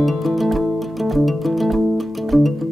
Thank you.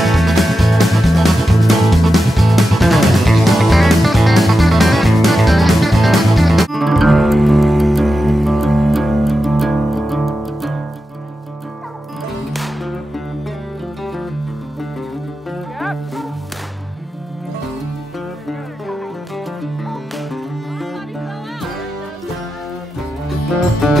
Música